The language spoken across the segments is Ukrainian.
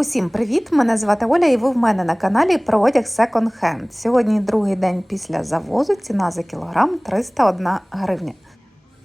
Усім привіт! Мене звати Оля, і ви в мене на каналі про одяг Second Hand. Сьогодні другий день після завозу. Ціна за кілограм 301 гривня.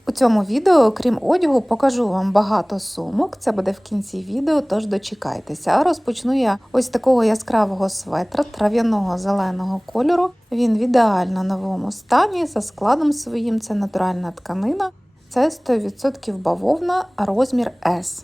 У цьому відео, крім одягу, покажу вам багато сумок. Це буде в кінці відео, тож дочекайтеся. А розпочну я ось такого яскравого светра трав'яного зеленого кольору. Він в ідеально новому стані за складом своїм. Це натуральна тканина. Це 100% бавовна, розмір S.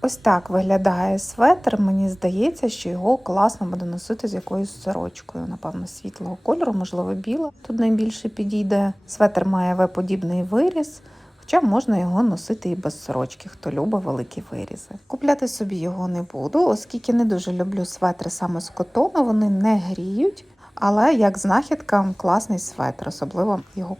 Ось так виглядає светр. Мені здається, що його класно буде носити з якоюсь сорочкою, напевно, світлого кольору, можливо, біла. Тут найбільше підійде. Светр має В-подібний виріз, хоча можна його носити і без сорочки, хто любить великі вирізи. Купляти собі його не буду, оскільки не дуже люблю светри саме з котону, вони не гріють, але як знахідка класний светр, особливо його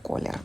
колір.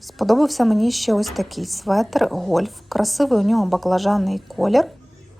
Сподобався мені ще ось такий светр гольф. Красивий у нього баклажанний колір.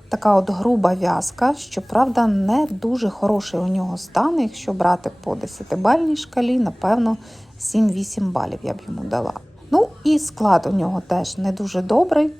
Така от груба в'язка, щоправда, не дуже хороший у нього стан. Якщо брати по 10-бальній шкалі, напевно, 7-8 балів я б йому дала. Ну і склад у нього теж не дуже добрий,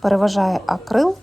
переважає акрил,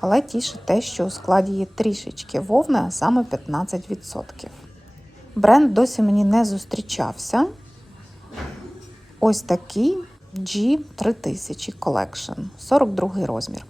але тішить те, що у складі є трішечки вовни, а саме 15%. Бренд досі мені не зустрічався. Ось такий G3000 Collection, 42 розмір.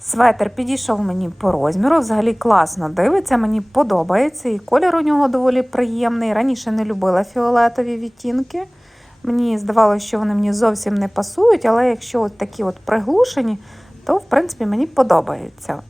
Светр підійшов мені по розміру, взагалі класно дивиться, мені подобається, і колір у нього доволі приємний. Раніше не любила фіолетові відтінки. Мені здавалося, що вони мені зовсім не пасують, але якщо от такі от приглушені, то в принципі мені подобається.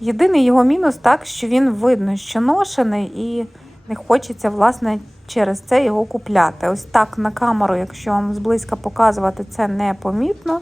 Єдиний його мінус так, що він видно, що ношений, і не хочеться, власне, через це його купляти. Ось так на камеру, якщо вам зблизька показувати, це непомітно,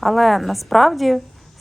але насправді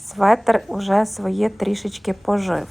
светр уже своє трішечки пожив.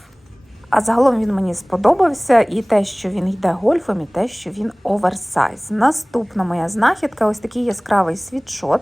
А загалом він мені сподобався і те, що він йде гольфом, і те, що він оверсайз. Наступна моя знахідка ось такий яскравий світшот.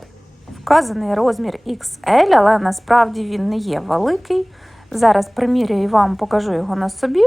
Вказаний розмір XL, але насправді він не є великий. Зараз примірюю і вам покажу його на собі.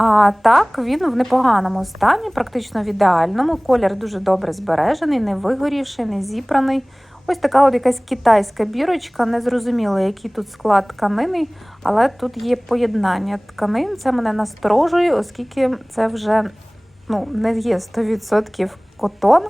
А так, він в непоганому стані, практично в ідеальному. Колір дуже добре збережений, не вигорівший, не зіпраний. Ось така от якась китайська бірочка, не зрозуміло, який тут склад тканини, але тут є поєднання тканин. Це мене насторожує, оскільки це вже ну, не є 100% котон.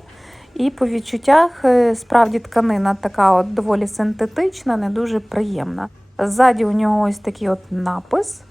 І по відчуттях е, справді тканина така от доволі синтетична, не дуже приємна. Ззаді у нього ось такий от напис.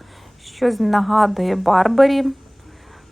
Щось нагадує Барбарі,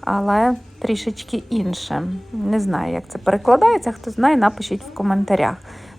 але трішечки інше. Не знаю, як це перекладається. Хто знає, напишіть в коментарях.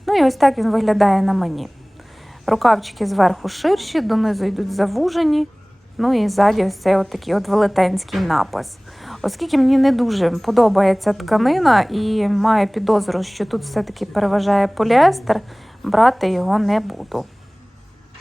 Ну і ось так він виглядає на мені. Рукавчики зверху ширші, донизу йдуть завужені. Ну і ззаді ось цей от такий от велетенський напис. Оскільки мені не дуже подобається тканина і маю підозру, що тут все-таки переважає поліестер, брати його не буду.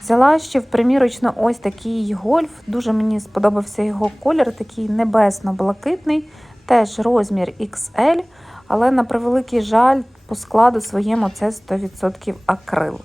Взяла ще в примірочно ось такий гольф. Дуже мені сподобався його колір, такий небесно-блакитний, теж розмір XL, але на превеликий жаль, по складу своєму це 100% акрил.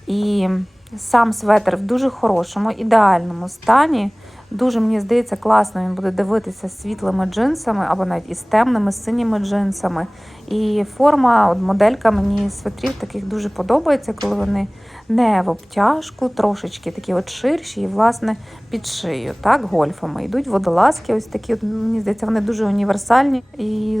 І сам светр в дуже хорошому, ідеальному стані. Дуже, мені здається, класно він буде дивитися світлими джинсами або навіть із темними синіми джинсами. І форма, от моделька мені светрів таких дуже подобається, коли вони не в обтяжку, трошечки такі от ширші і, власне, під шию, так, гольфами. Йдуть водолазки, ось такі, от, мені здається, вони дуже універсальні і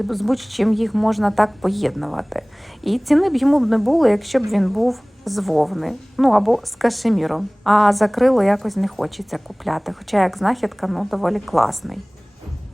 з будь-чим їх можна так поєднувати. І ціни б йому б не було, якщо б він був з вовни, ну або з кашеміром. А закрило якось не хочеться купляти, хоча як знахідка ну, доволі класний.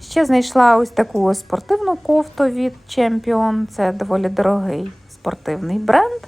Ще знайшла ось таку спортивну кофту від Champion. Це доволі дорогий спортивний бренд,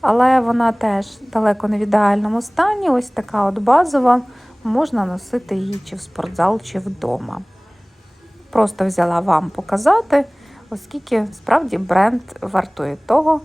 але вона теж далеко не в ідеальному стані. Ось така от базова. Можна носити її чи в спортзал, чи вдома. Просто взяла вам показати, оскільки справді бренд вартує того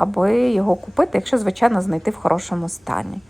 аби його купити, якщо, звичайно, знайти в хорошому стані.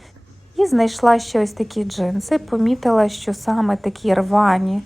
І знайшла ще ось такі джинси. Помітила, що саме такі рвані,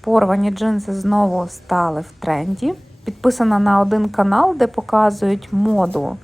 порвані джинси знову стали в тренді. Підписана на один канал, де показують моду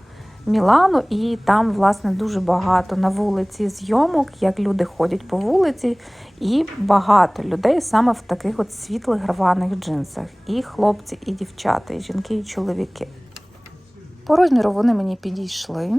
Мілану, і там, власне, дуже багато на вулиці зйомок, як люди ходять по вулиці, і багато людей саме в таких от світлих рваних джинсах. І хлопці, і дівчата, і жінки, і чоловіки. По розміру вони мені підійшли.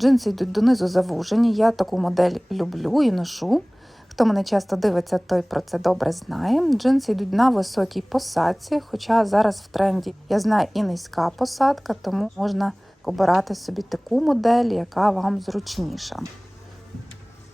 Джинси йдуть донизу завужені. Я таку модель люблю і ношу. Хто мене часто дивиться, той про це добре знає. Джинси йдуть на високій посадці, хоча зараз в тренді я знаю і низька посадка, тому можна обирати собі таку модель, яка вам зручніша.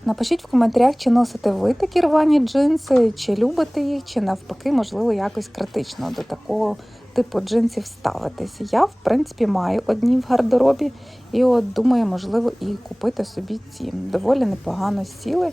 Напишіть в коментарях, чи носите ви такі рвані джинси, чи любите їх, чи навпаки, можливо, якось критично до такого типу джинсів ставитися. Я, в принципі, маю одні в гардеробі, і от думаю, можливо, і купити собі ці. Доволі непогано сіли.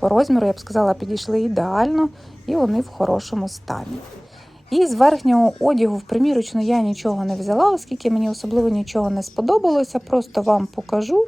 По розміру, я б сказала, підійшли ідеально, і вони в хорошому стані. І з верхнього одягу в примірочну я нічого не взяла, оскільки мені особливо нічого не сподобалося. Просто вам покажу,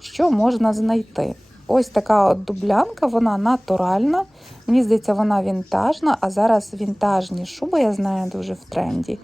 що можна знайти. Ось така от дублянка, вона натуральна. Мені здається, вона вінтажна, а зараз вінтажні шуби, я знаю, дуже в тренді.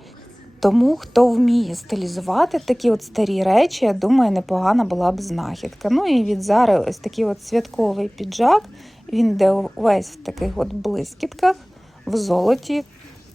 Тому хто вміє стилізувати такі от старі речі, я думаю, непогана була б знахідка. Ну і від Зари ось такий от святковий піджак. Він йде весь в таких от блискітках, в золоті.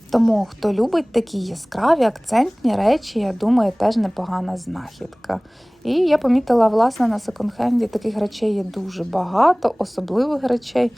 Тому хто любить такі яскраві акцентні речі, я думаю, теж непогана знахідка. І я помітила, власне, на секонд-хенді таких речей є дуже багато, особливих речей.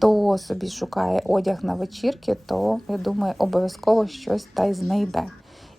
Хто собі шукає одяг на вечірки, то я думаю, обов'язково щось та й знайде.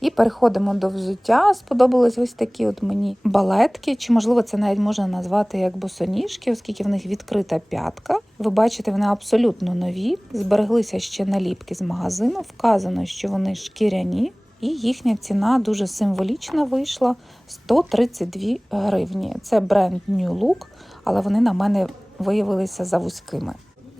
І переходимо до взуття. Сподобались ось такі от мені балетки, чи можливо це навіть можна назвати як босоніжки, оскільки в них відкрита п'ятка. Ви бачите, вони абсолютно нові, збереглися ще наліпки з магазину. Вказано, що вони шкіряні, і їхня ціна дуже символічна вийшла 132 гривні. Це бренд New Look, але вони на мене виявилися завузькими.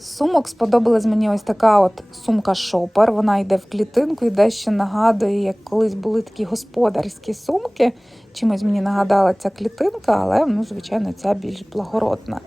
Сумок сподобалась мені ось така от сумка шопер. Вона йде в клітинку і дещо нагадує, як колись були такі господарські сумки. Чимось мені нагадала ця клітинка, але ну, звичайно, ця більш благородна.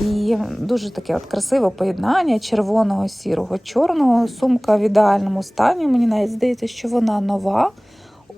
І дуже таке от красиве поєднання червоного, сірого, чорного. Сумка в ідеальному стані. Мені навіть здається, що вона нова.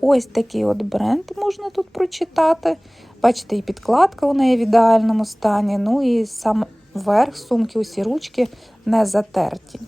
Ось такий от бренд можна тут прочитати. Бачите, і підкладка у неї в ідеальному стані. Ну і сам верх сумки, усі ручки не затерті.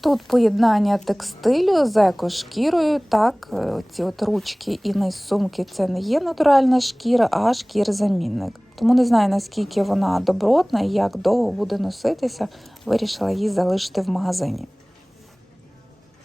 Тут поєднання текстилю з екошкірою. Так, е, ці от ручки і низ сумки це не є натуральна шкіра, а шкір-замінник. Тому не знаю, наскільки вона добротна і як довго буде носитися, вирішила її залишити в магазині.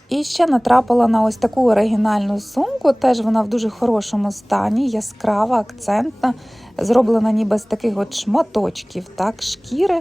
І ще натрапила на ось таку оригінальну сумку. Теж вона в дуже хорошому стані, яскрава, акцентна, зроблена ніби з таких от шматочків, так, шкіри.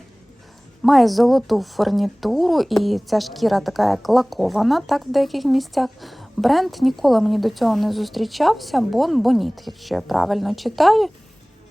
Має золоту фурнітуру, і ця шкіра така як лакована, так в деяких місцях. Бренд ніколи мені до цього не зустрічався, Бон Боніт, якщо я правильно читаю.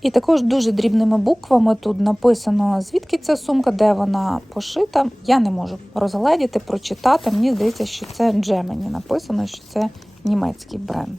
І також дуже дрібними буквами тут написано, звідки ця сумка, де вона пошита. Я не можу розгледіти, прочитати. Мені здається, що це Джемені написано, що це німецький бренд.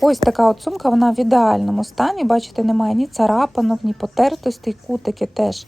Ось така от сумка, вона в ідеальному стані. Бачите, немає ні царапанок, ні потертостей, кутики теж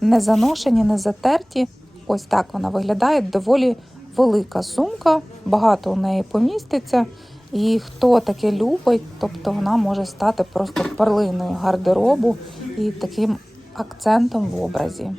не заношені, не затерті. Ось так вона виглядає. Доволі велика сумка, багато у неї поміститься. І хто таке любить, тобто вона може стати просто перлиною гардеробу і таким акцентом в образі.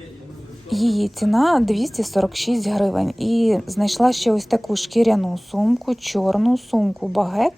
Її ціна 246 гривень. І знайшла ще ось таку шкіряну сумку, чорну сумку багет.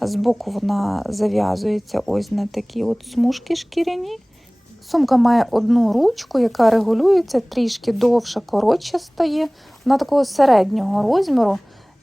Збоку вона зав'язується ось на такі от смужки шкіряні. Сумка має одну ручку, яка регулюється, трішки довша, коротша стає. Вона такого середнього розміру,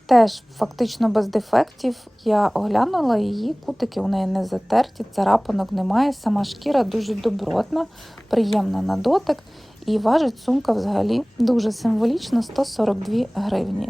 теж фактично без дефектів. Я оглянула її, кутики у неї не затерті, царапинок немає. Сама шкіра дуже добротна, приємна на дотик. І важить сумка взагалі дуже символічно 142 гривні.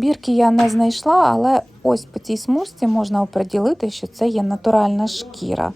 Бірки я не знайшла, але ось по цій смужці можна оприділити, що це є натуральна шкіра.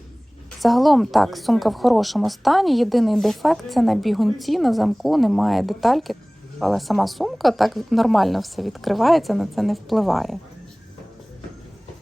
Загалом так, сумка в хорошому стані. Єдиний дефект це на бігунці, на замку немає детальки, але сама сумка так нормально все відкривається, на це не впливає.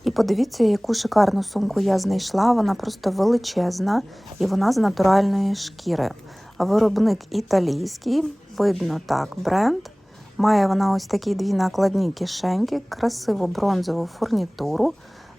І подивіться, яку шикарну сумку я знайшла. Вона просто величезна і вона з натуральної шкіри. Виробник італійський, видно так, бренд. Має вона ось такі дві накладні кишеньки, красиву бронзову фурнітуру,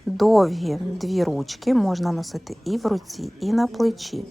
довгі дві ручки, можна носити і в руці, і на плечі.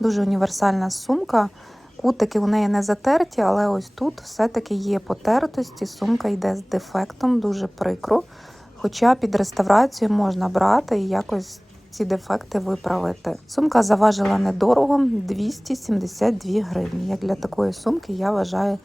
Дуже універсальна сумка. Кутики у неї не затерті, але ось тут все-таки є потертості. Сумка йде з дефектом, дуже прикро. Хоча під реставрацію можна брати і якось ці дефекти виправити. Сумка заважила недорого 272 гривні. Як для такої сумки, я вважаю,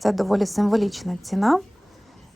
це доволі символічна ціна.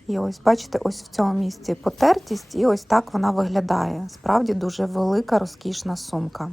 І ось бачите, ось в цьому місці потертість, і ось так вона виглядає. Справді дуже велика, розкішна сумка.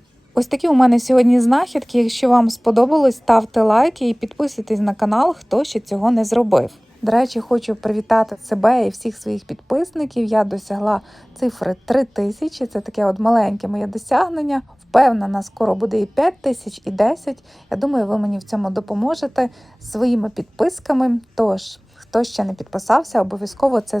Ось такі у мене сьогодні знахідки. Якщо вам сподобалось, ставте лайки і підписуйтесь на канал, хто ще цього не зробив. До речі, хочу привітати себе і всіх своїх підписників. Я досягла цифри 3 тисячі. Це таке от маленьке моє досягнення. Впевнена, скоро буде і 5 тисяч, і 10. Я думаю, ви мені в цьому допоможете своїми підписками. Тож, хто ще не підписався, обов'язково це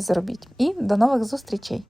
зробіть. І до нових зустрічей!